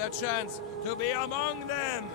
the chance to be among them.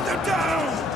Cut them down!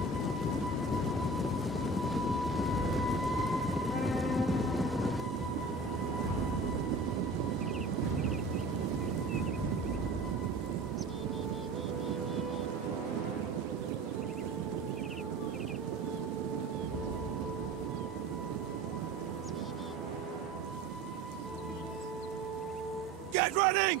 Get running!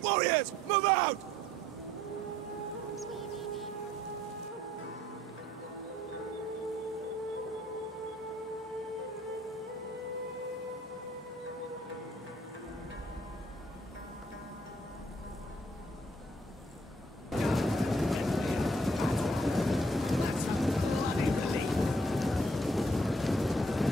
Warriors, move out!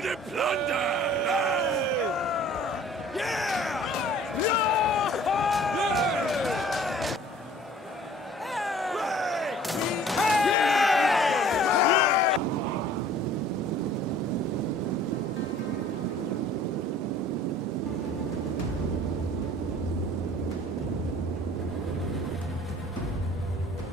für den Plunder!